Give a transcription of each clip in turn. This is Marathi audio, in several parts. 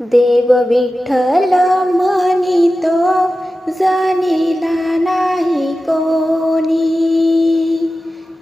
देव विठ्ठल म्हणितो जनिला नाही कोणी.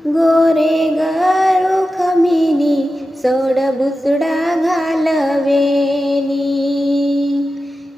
गोरे गरू खमिनी सोड बुसडा घालवेनी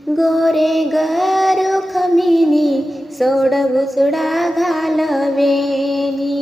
गोरे गरू खमिनी सोड बुसडा घालवेनी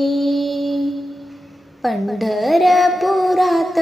पंढरपुरात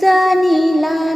जनिला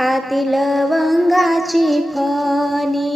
हाती लवंगाची फणी.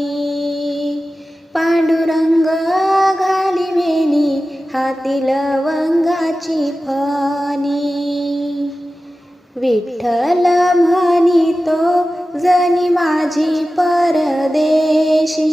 पांडुरंग घाली वेणी हाती लवंगाची फणी. विठ्ठल म्हणी तो जनी माझी परदेशी.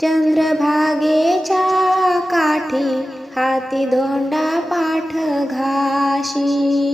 चंद्रभागेच्या काठी हाती धोंडा पाठ घाशी.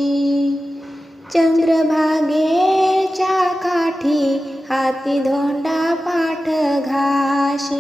हाती धोंडा पाठ घाशी.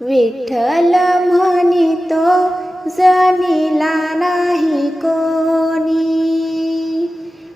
विठ्ठल म्हणितो जनीला नाही कोणी.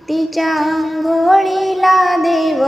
तिच्या अंघोळीला देव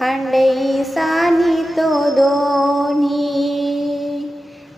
हांडई सानी तो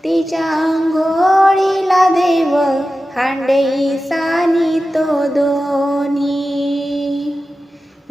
तिच्या अंघोळीला देव हांडई सानी तो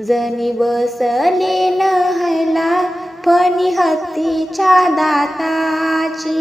जनी बसले नहला फणी हत्तीच्या दाताची.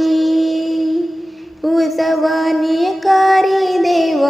उजवणी करी देव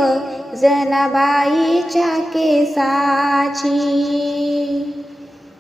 जनाबाईच्या केसाची.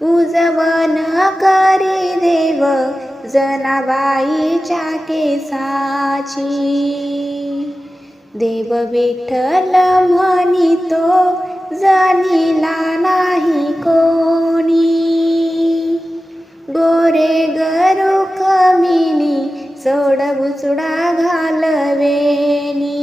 उजवन करी देव जनाबाईच्या केसाची. देव विठ्ठल म्हणितो जनीला कमिनी घालवेनी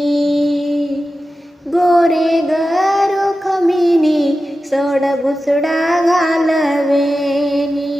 गोरे गरुखमिनी सोडबुचुडा घालवेनी